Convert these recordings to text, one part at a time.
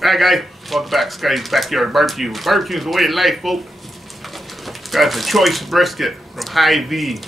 Alright guys, welcome back to Scotty's Backyard Barbecue. Barbecue's the way of life, folks. Got a choice brisket from Hy-Vee.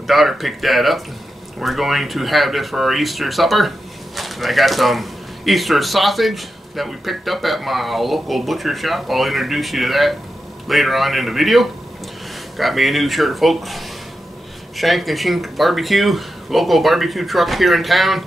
My daughter picked that up. We're going to have this for our Easter supper. And I got some Easter sausage that we picked up at my local butcher shop. I'll introduce you to that later on in the video. Got me a new shirt, folks. Shank and Shink Barbecue, local barbecue truck here in town.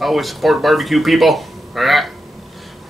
I always support barbecue people. Alright.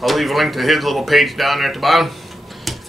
I'll leave a link to his little page down there at the bottom.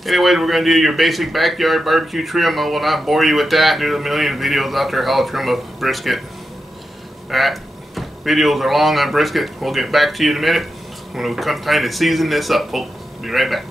Anyways, we're going to do your basic backyard barbecue trim. I will not bore you with that. There's a million videos out there how to trim a brisket. Alright. Videos are long on brisket. We'll get back to you in a minute when it comes time to season this up, folks. Be right back.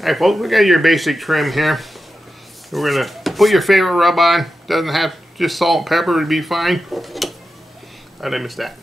Alright folks, we got your basic trim here. We're going to put your favorite rub on. Doesn't have just salt and pepper would be fine. I didn't miss that.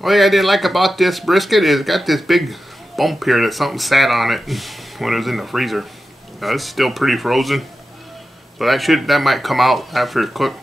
Only thing I didn't like about this brisket is it got this big bump here that something sat on it when it was in the freezer. Now it's still pretty frozen. So that should that might come out after it's cooked.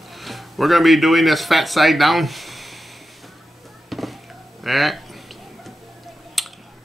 We're gonna be doing this fat side down. Alright.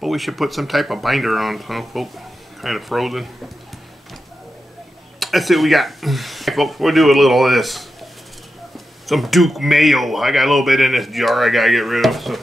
But we should put some type of binder on, huh, folks? Kind of frozen. See what we got. folks, we'll do a little of this. Some Duke mayo. I got a little bit in this jar I gotta get rid of. So.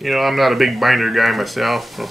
You know, I'm not a big binder guy myself. So.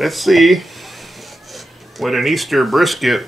Let's see what an Easter brisket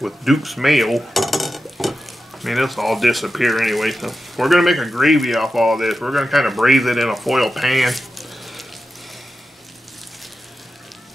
with Duke's mayo. I mean, this all disappear anyway. So we're gonna make a gravy off all this. We're gonna kind of braise it in a foil pan.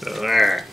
So there.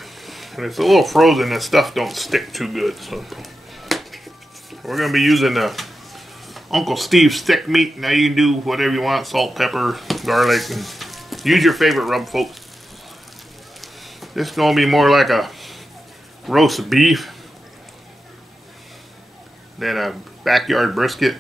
And it's a little frozen. The stuff don't stick too good. So we're gonna be using the Uncle Steve's thick meat. Now you can do whatever you want: salt, pepper, garlic, and use your favorite rub, folks. This is gonna be more like a roast beef than a backyard brisket.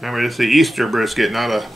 Remember, this is the Easter brisket, not a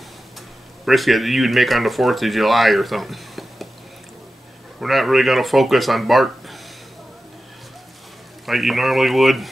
brisket that you would make on the 4th of July or something. We're not really going to focus on bark like you normally would.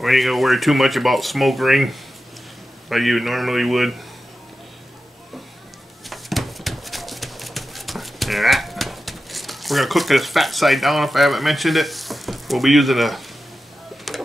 We ain't to worry too much about smoke ring like you normally would. Yeah. We're to cook this fat side down if I haven't mentioned it. We'll be using a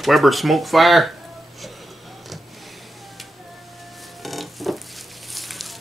Weber SmokeFire.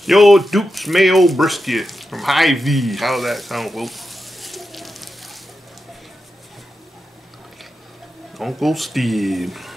Yo Duke's Mayo Brisket from Hy-Vee. How does that sound, folks? Uncle Steve.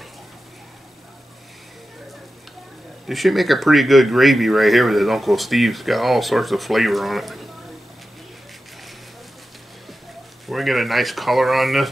This should make a pretty good gravy right here with his Uncle Steve's. Got all sorts of flavor on it. We're gonna get a nice color on this.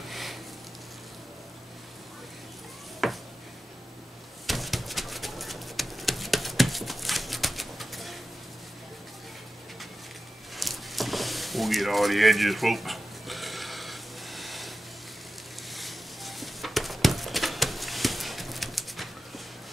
We'll get all the edges, folks.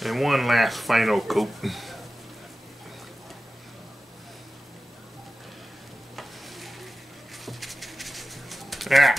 And one last final coat. Yeah.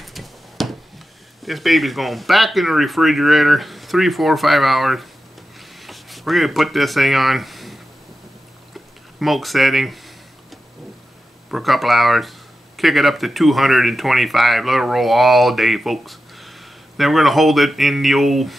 This baby's going back in the refrigerator. Three, four, five hours. We're going to put this thing on smoke setting for a couple hours. Kick it up to 225. Let it roll all day, folks. Then we're going to hold it in the old...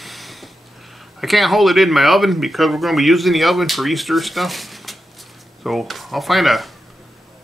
I can't hold it in my oven because we're going to be using the oven for Easter stuff. So I'll find a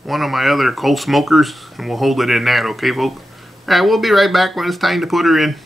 one of my other coal smokers and we'll hold it in that, okay, folks? Alright, we'll be right back when it's time to put her in.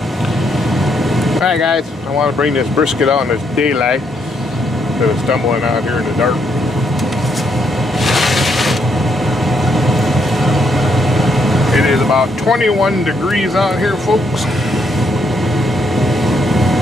Alright guys, I want to bring this brisket out in this daylight instead of stumbling out here in the dark. It is about 21 degrees out here, folks.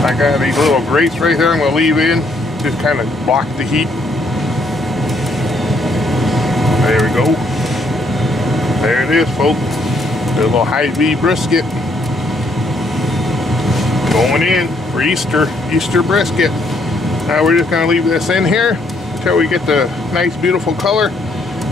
I got these little grates right there I'm going to leave in. Just kind of block the heat. There we go. There it is, folks. The little Hy-Vee brisket. Going in for Easter, Easter brisket. Now we're just going to leave this in here until we get the nice, beautiful color.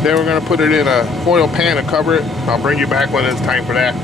Then we're going to put it in a foil pan to cover it. I'll bring you back when it's time for that.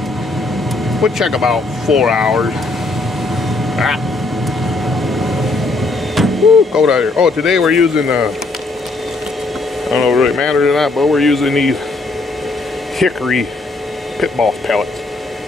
We'll check about four hours. Ah. Goat out here. Oh, today we're using, uh, I don't know if it matters or not, but we're using these hickory pit boss pellets.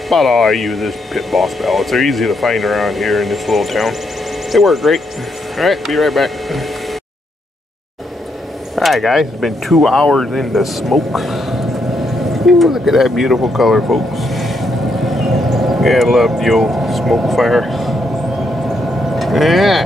About all I use is pit boss pellets. They're easy to find around here in this little town. They work great. All right, be right back. All right, guys, it's been two hours in the smoke. Ooh, look at that beautiful color, folks. Yeah, I love the old SmokeFire. Yeah,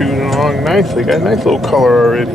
chewing along nicely. Got a nice little color already.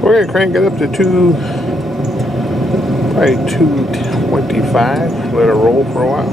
We're gonna crank it up to two, probably 225. Let it roll for a while.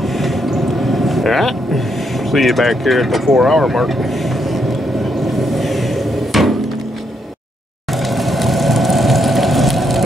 All right, see you back here at the four hour mark. Look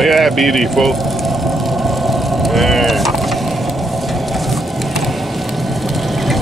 at that beauty, folks.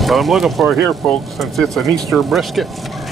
What I'm looking for here, folks, since it's an Easter brisket,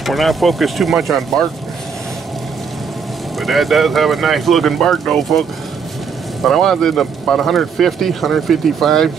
we're not focused too much on bark. But that does have a nice looking bark though, folks. But I wanted it about 150, 155.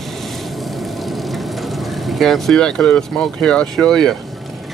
You can't see that because of the smoke here. I'll show you.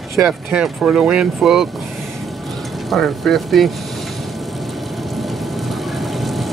Chef temp for the win, folks. 150.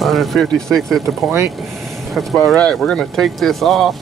156 at the point. That's about right. We're gonna take this off.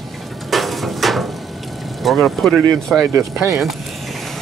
We're gonna put it inside this pan.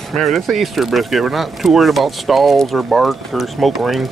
Remember, this is Easter brisket. We're not too worried about stalls or bark or smoke rings.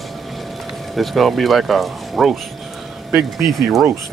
It's gonna be like a roast. Big beefy roast.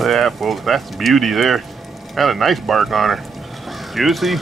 Yeah, folks, that's beauty there. Got a nice bark on her. Juicy.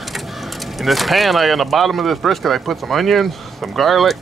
In this pan, I on the bottom of this brisket, I put some onions, some garlic.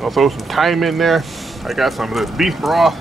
I'll throw some thyme in there. I got some of this beef broth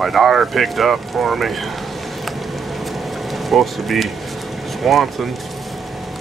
my daughter picked up for me. Supposed to be Swanson's,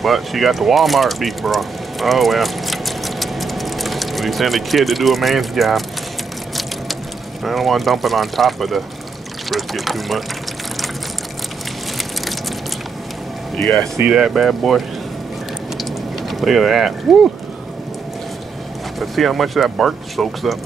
but she got the Walmart beef broth. Oh well. We send a kid to do a man's job. I don't want to dump it on top of the brisket too much. You guys see that bad boy? Look at that. Woo! Let's see how much that bark soaks up.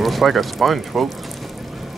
looks like a sponge, folks.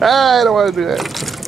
I don't want to do that.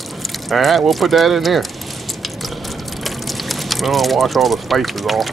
All right, we'll put that in there. Then I'll wash all the spices off.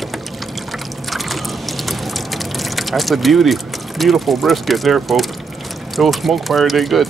That's a beauty. Beautiful brisket there, folks. No smoke fire, they good.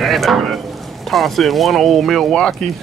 And I'm gonna toss in one old Milwaukee.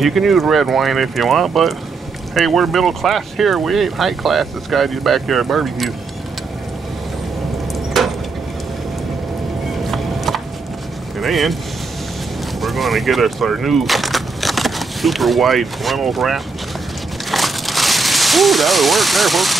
You can use red wine if you want, but hey, we're middle class here. We ain't high class. This guy do backyard barbecue. Then we're gonna get us our new super wide Reynolds wrap. Ooh, that would work there, folks.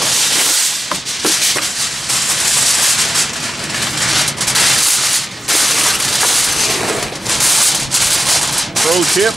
Pro tip,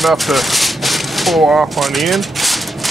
enough to pull off on the end.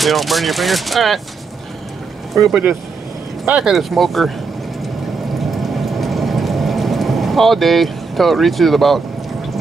They don't burn your fingers. Alright. We're gonna put this back of the smoker all day until it reaches about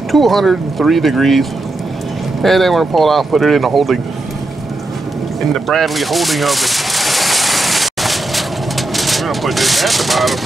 203 degrees. And then we're gonna pull it out put it in the holding in the Bradley holding oven. We're gonna put this at the bottom.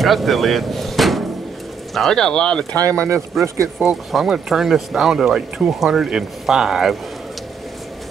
Shut the lid. Now I got a lot of time on this brisket, folks, so I'm gonna turn this down to like 205.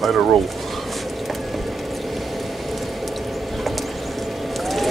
Let it roll.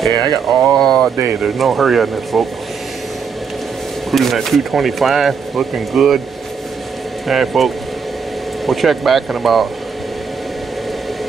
Yeah, I got all day. There's no hurry on this, folks. Cruising at 225, looking good. All right, folks. We'll check back in about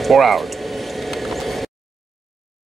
four hours.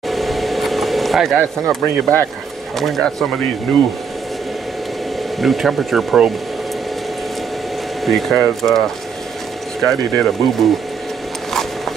Alright guys, I'm gonna bring you back. I went and got some of these new new temperature probes because uh, Scotty did a boo-boo.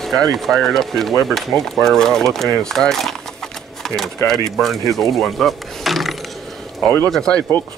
Scotty fired up his Weber SmokeFire without looking inside and Scotty burned his old ones up. Always look inside folks.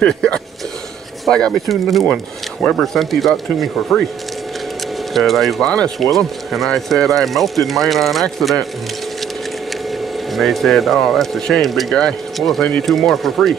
I got me two new ones. Weber sent these out to me for free. Because I was honest with them. And I said I melted mine on accident. And they said, oh, that's a shame, big guy. We'll send you two more for free.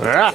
Yeah.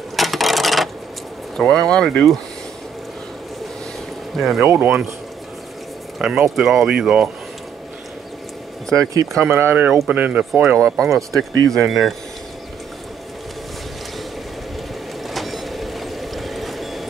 So what I want to do, yeah, the old ones, I melted all these off. Instead of keep coming out here opening the foil up, I'm going to stick these in there.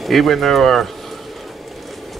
Even though our,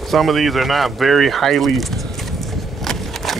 some of these are not very highly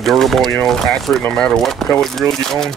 durable, you know, accurate no matter what pellet grill you own,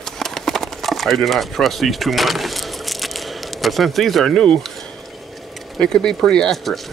I do not trust these too much. But since these are new, they could be pretty accurate.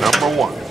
Number one.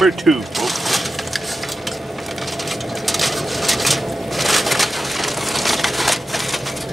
Number two, folks.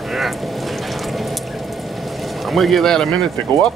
Yeah. I'm gonna give that a minute to go up.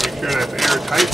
Make sure that's airtight.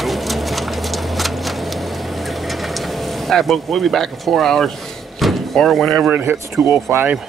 Go. Alright, folks, we'll be back in four hours or whenever it hits 205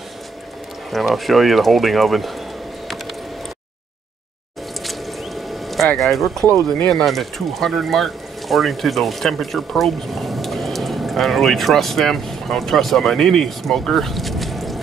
and I'll show you the holding oven. Alright guys, we're closing in on the 200 mark according to those temperature probes. I don't really trust them. I don't trust them on any smoker,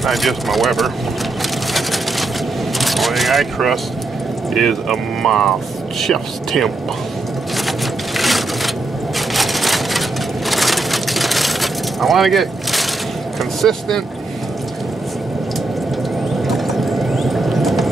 not just my Weber. The only thing I trust is a Moth Chef's Temp. I want to get consistent.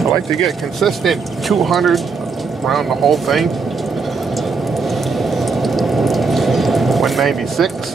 I like to get consistent 200 around the whole thing. 196.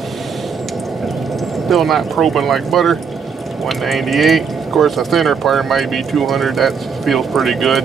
Still not probing like butter. 198. Of course, the thinner part might be 200. That feels pretty good.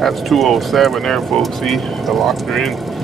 That's 207 there, folks. See, locked her in.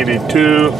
192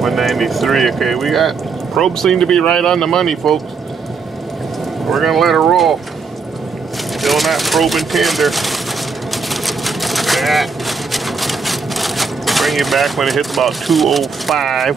193 okay we got probes seem to be right on the money folks. We're gonna let her roll. Still not probing tender. That. Bring it back when it hits about 205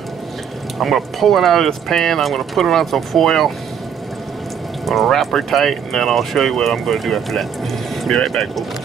I'm gonna pull it out of this pan I'm gonna put it on some foil. I'm gonna wrap her tight and then I'll show you what I'm gonna do after that. Be right back folks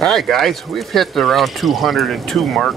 Alright guys, we've hit the around 202 mark.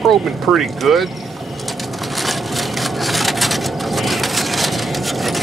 Probing pretty good.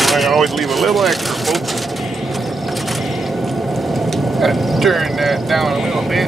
I always leave a little extra, folks. Gotta turn that down a little bit.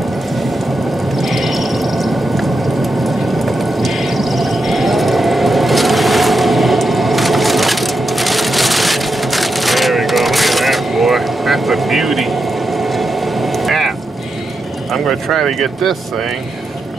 There we go, look at that boy. That's a beauty. I'm going to try to get this thing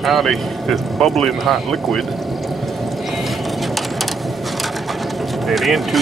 out of this bubbling hot liquid and into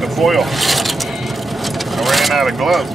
the foil. I ran out of gloves.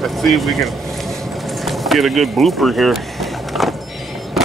Let's see if we can get a good blooper here.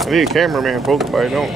I need a cameraman, folks, but I don't.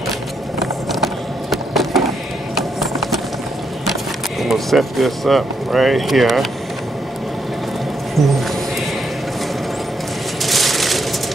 I'm gonna set this up right here.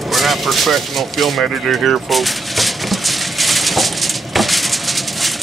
We're not professional film editor here, folks.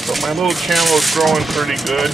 But my little channel is growing pretty good.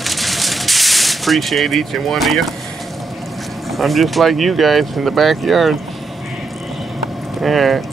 Appreciate each and one of you. I'm just like you guys in the backyard. Alright.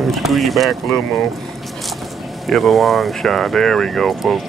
Let me screw you back a little more. Get a long shot. There we go, folks.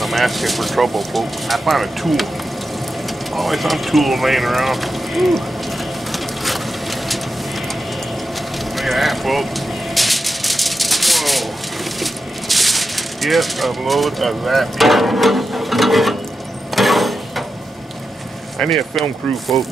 I'm asking for trouble, folks. I found a tool. Always some tool laying around. Look at that, folks. Get a load of that. I need a film crew, folks.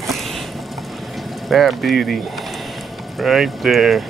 That beauty right there.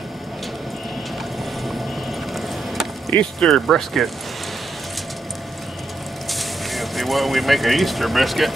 Easter brisket. You see what we make an Easter brisket.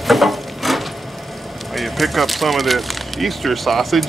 You pick up some of this Easter sausage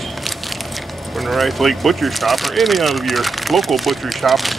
from the Rice Lake Butcher Shop or any of your local butcher shops.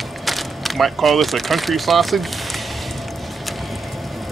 Might call this a country sausage.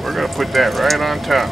We're gonna put that right on top.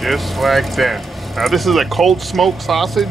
Just like that. Now this is a cold smoked sausage.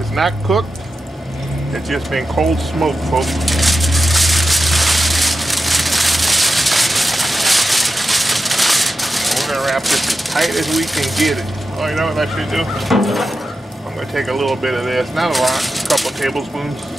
It's not cooked. It's just been cold smoked, folks. We're gonna wrap this as tight as we can get it. Oh, you know what I should do? I'm gonna take a little bit of this, not a lot, a couple tablespoons.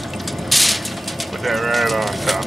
Put that right on top.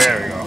There we go.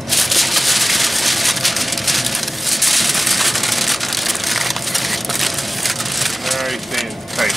Nice and tight.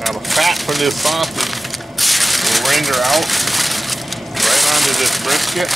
Now the fat from this sausage will render out right onto this brisket.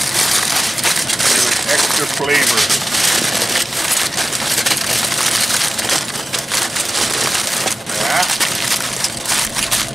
Give it extra flavor.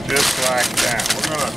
Just like that. We're gonna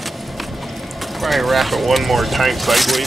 try and wrap it one more time sideways.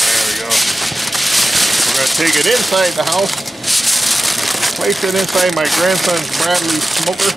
There we go. We're gonna take it inside the house, place it inside my grandson's Bradley smoker.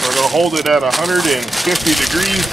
We're gonna hold it at 150 degrees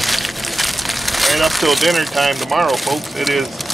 right up till dinner time tomorrow, folks. It is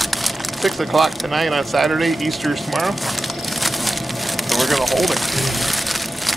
6 o'clock tonight on Saturday. Easter's tomorrow. So we're going to hold it.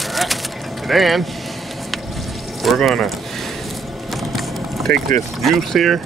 Alright. And then we're going to take this juice here.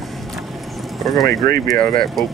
We're going to make gravy out of that, folks.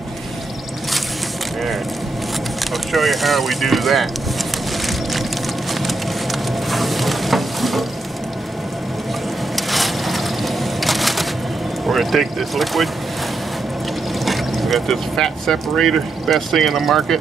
And I'll show you how we do that. We're going to take this liquid got this fat separator, best thing in the market.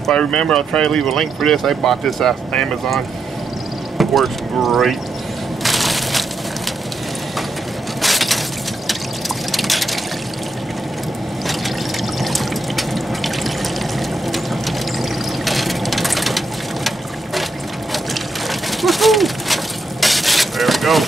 If I remember, I'll try to leave a link for this. I bought this off Amazon. Works great. There we go.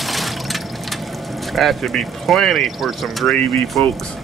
That should be plenty for some gravy, folks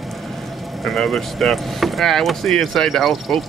and other stuff. Alright, we'll see you inside the house, folks.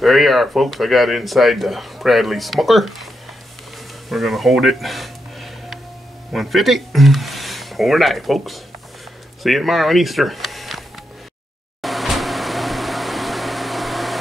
There you are, folks. I got inside the Bradley smoker. We're going to hold it 150 overnight, folks. See you tomorrow on Easter.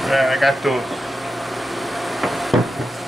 Alright, I got the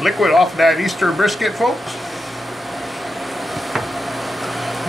liquid off that Easter brisket, folks.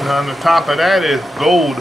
On the top of that is gold.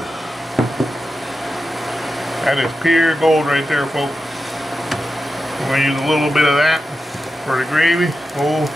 That is pure gold right there, folks. I'm going to use a little bit of that for the gravy. Oh,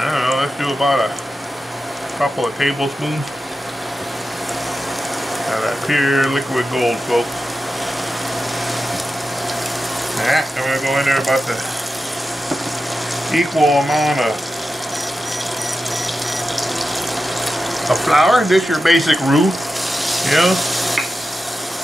I don't know, let's do about a couple of tablespoons. Now that pure liquid gold, folks. That, I'm going to go in there about the equal amount of a flour. This your basic roux. Know?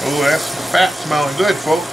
Oh, that's fat smelling good, folks.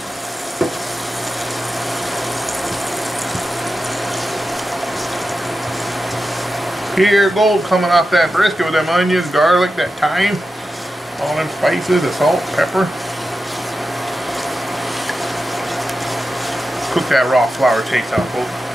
Pure gold coming off that brisket with them onions, garlic, that thyme, all them spices, the salt, pepper. Cook that raw flour taste out, folks.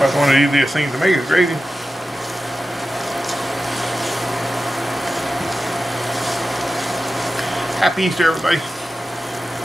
That's one of the easiest things to make is gravy. Happy Easter, everybody.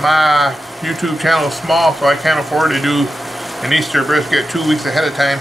My YouTube channel is small, so I can't afford to do an Easter brisket two weeks ahead of time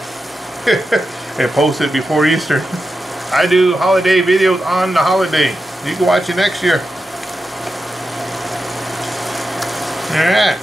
and post it before Easter. I do holiday videos on the holiday. You can watch it next year. Alright.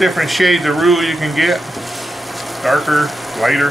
Different shades of roux you can get. Darker, lighter,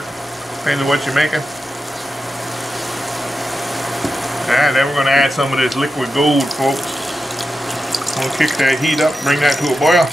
depends on what you're making. Now we're going to add some of this liquid gold, folks. I'm going to kick that heat up, bring that to a boil.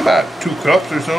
About two cups or so.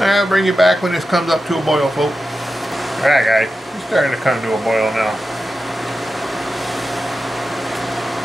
I'll bring you back when this comes up to a boil, folks. Alright guys, it's starting to come to a boil now.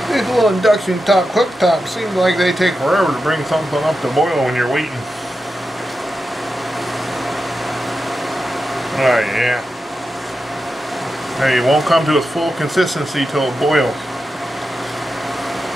These little induction top cooktops seem like they take forever to bring something up to boil when you're waiting. Oh yeah. Hey, it won't come to its full consistency till it boils.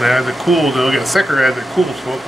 And as it cools, it'll get thicker as it cools, folks.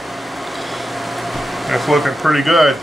It's looking pretty good.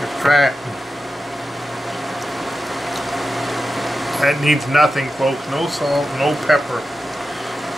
Let's try it. That needs nothing, folks. No salt, no pepper.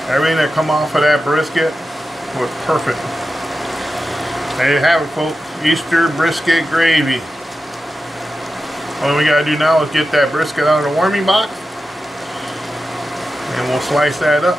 Everything that come off of that brisket was perfect. There you have it, folks. Easter brisket gravy. All we gotta do now is get that brisket out of the warming box. And we'll slice that up.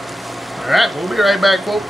Alright, we'll be right back, folks.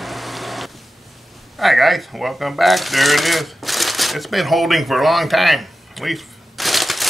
Alright guys, welcome back. There it is. It's been holding for a long time. At least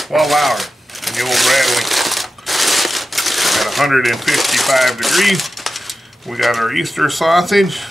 12 hours. The old Bradley. At 155 degrees. We got our Easter sausage.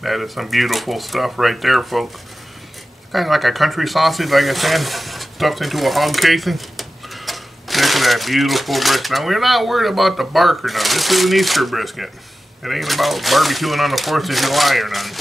That is some beautiful stuff right there, folks. Kind of like a country sausage, like I said stuffed into a hog casing. Look at that beautiful brisket. Now, we're not worried about the bark or nothing. This is an Easter brisket. It ain't about barbecuing on the 4th of July or nothing.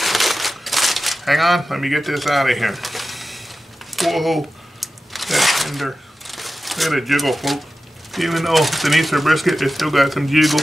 Hang on, let me get this out of here. Whoa, that's tender. Look at it jiggle, folks. Even though it's an Easter brisket, it still got some jiggle.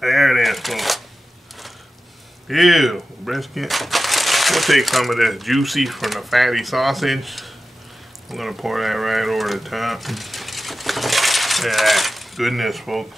There it is, folks. Ew, brisket. We'll take some of this juicy from the fatty sausage. I'm gonna pour that right over the top. Yeah, goodness, folks.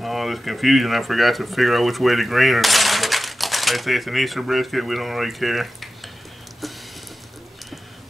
All this confusion, I forgot to figure out which way the grain is going. But they say it's an Easter brisket, we don't really care.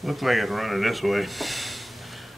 Looks like it's running this way.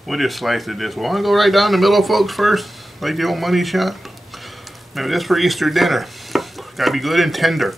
We'll just slice it this way. Want to go right down the middle, folks, first? Like the old money shot? Maybe this for Easter dinner. Gotta be good and tender.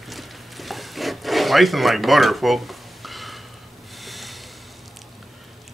And like butter, folks.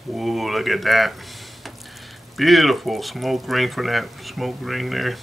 Ooh, look at that. Beautiful smoke ring for that smoke ring there.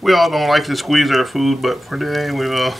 We all don't like to squeeze our food, but for today we uh, will.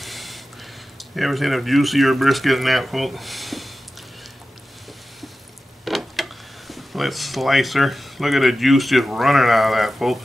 You ever seen a juicier brisket than that, folks? Let's slice her. Look at the juice just running out of that, folks.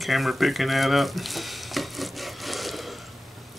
Camera picking that up.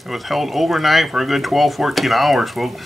It was held overnight for a good 12, 14 hours, folks.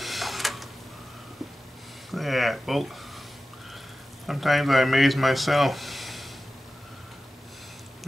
Yeah, folks. Sometimes I amaze myself.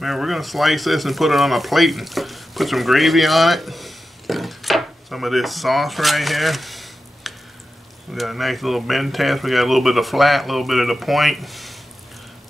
Man, we're going to slice this and put it on a plate and put some gravy on it. Some of this sauce right here. We got a nice little bend test. We got a little bit of flat, a little bit of the point.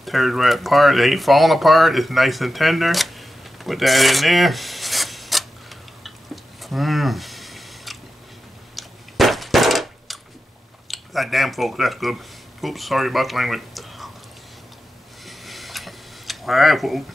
Tears right apart. It ain't falling apart. It's nice and tender. Put that in there. Mmm. God damn, folks, that's good. Oops, sorry about the language. Alright, folks.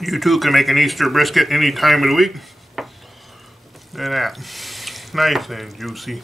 You too can make an Easter brisket any time of the week. Look at that. Nice and juicy.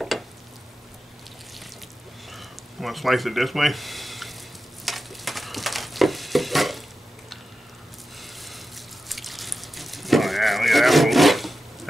I'm going to slice it this way.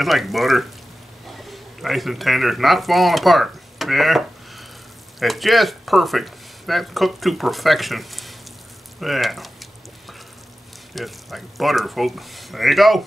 It's like butter. Nice and tender. Not falling apart. There. It's just perfect. That's cooked to perfection. Yeah. Just like butter, folks. There you go.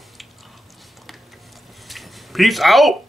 Peace out.